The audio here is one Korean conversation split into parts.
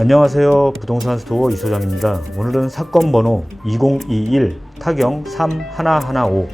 안녕하세요. 부동산 스토어 이소장입니다. 오늘은 사건 번호 2021 타경 3115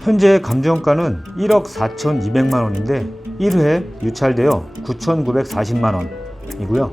현재 감정가는 1억 4,200만 원인데 1회 유찰되어 9,940만 원이고요.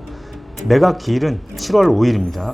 매각 기일은 7월 5일입니다.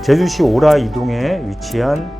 제주시 오라 이동에 위치한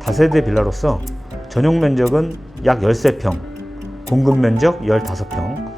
다세대 빌라로서 전용 면적은 약 13평, 공급 면적 15평,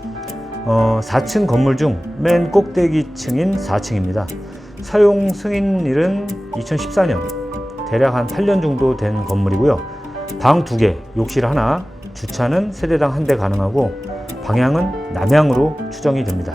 어, 4층 건물 중 맨 꼭대기 층인 4층입니다. 사용 승인일은 2014년, 대략 한 8년 정도 된 건물이고요. 방 2개, 욕실 하나, 주차는 세대당 한 대 가능하고 방향은 남향으로 추정이 됩니다.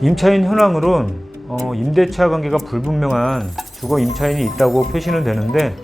임차인 현황으론 어, 임대차 관계가 불분명한 주거 임차인이 있다고 표시는 되는데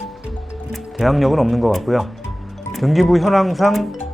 대항력은 없는 것 같고요. 등기부 현황상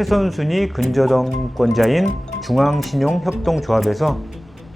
최선순위 근저당권자인 중앙신용협동조합에서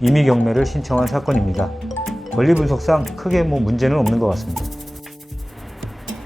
임의 경매를 신청한 사건입니다. 권리 분석상 크게 뭐 문제는 없는 것 같습니다.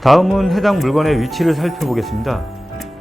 다음은 해당 물건의 위치를 살펴보겠습니다.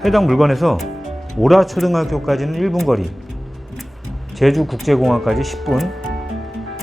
해당 물건에서 오라 초등학교까지는 1분 거리, 제주 국제공항까지 10분,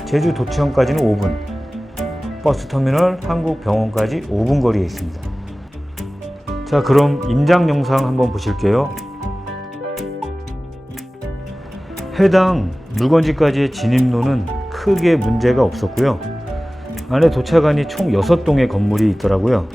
제주 도청까지는 5분, 버스터미널 한국병원까지 5분 거리에 있습니다. 자, 그럼 임장 영상 한번 보실게요. 해당 물건지까지의 진입로는 크게 문제가 없었고요. 안에 도착하니 총 6동의 건물이 있더라고요.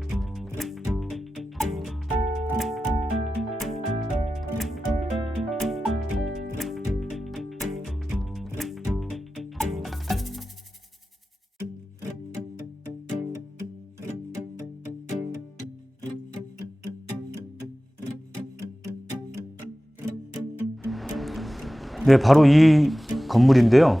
네, 바로 이 건물인데요.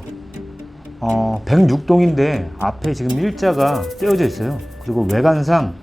어, 106동인데 앞에 지금 일자가 떼어져 있어요. 그리고 외관상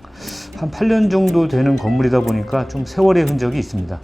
한 8년 정도 되는 건물이다 보니까 좀 세월의 흔적이 있습니다.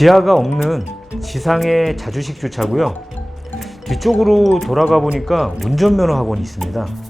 지하가 없는 지상의 자주식 주차고요. 뒤쪽으로 돌아가 보니까 운전면허 학원이 있습니다.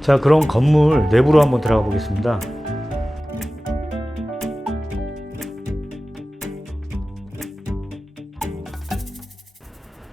자, 그럼 건물 내부로 한번 들어가 보겠습니다.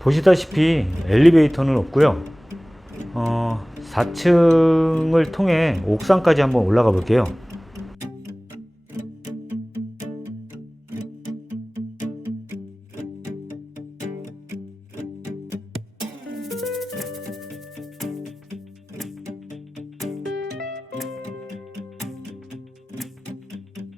보시다시피 엘리베이터는 없고요. 어, 4층을 통해 옥상까지 한번 올라가 볼게요.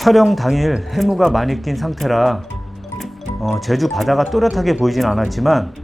촬영 당일 해무가 많이 낀 상태라 어, 제주 바다가 또렷하게 보이진 않았지만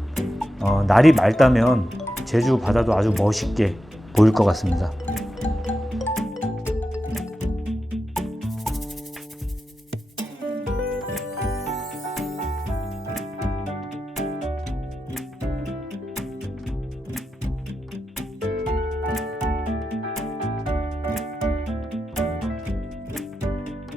어, 날이 맑다면 제주 바다도 아주 멋있게 보일 것 같습니다.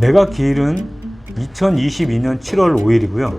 매각 기일은 2022년 7월 5일이고요.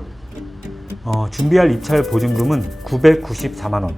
어, 준비할 입찰 보증금은 994만 원.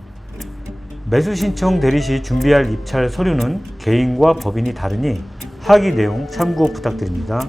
매수 신청 대리 시 준비할 입찰 서류는 개인과 법인이 다르니 하기 내용 참고 부탁드립니다.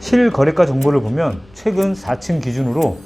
실거래가 정보를 보면 최근 4층 기준으로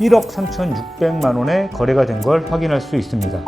1억 3,600만 원의 거래가 된 걸 확인할 수 있습니다.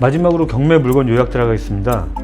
마지막으로 경매 물건 요약 들어가겠습니다.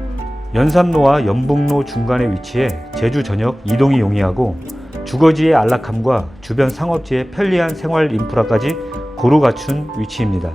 연산로와 연북로 중간에 위치해 제주 전역 이동이 용이하고 주거지의 안락함과 주변 상업지의 편리한 생활 인프라까지 고루 갖춘 위치입니다.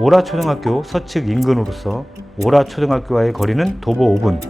오라초등학교 서측 인근으로서 오라초등학교와의 거리는 도보 5분,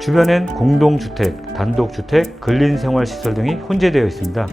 주변엔 공동주택, 단독주택, 근린생활시설 등이 혼재되어 있습니다.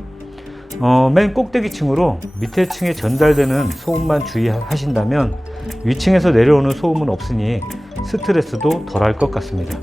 어, 맨 꼭대기층으로 밑에 층에 전달되는 소음만 주의하신다면 위층에서 내려오는 소음은 없으니 스트레스도 덜할 것 같습니다.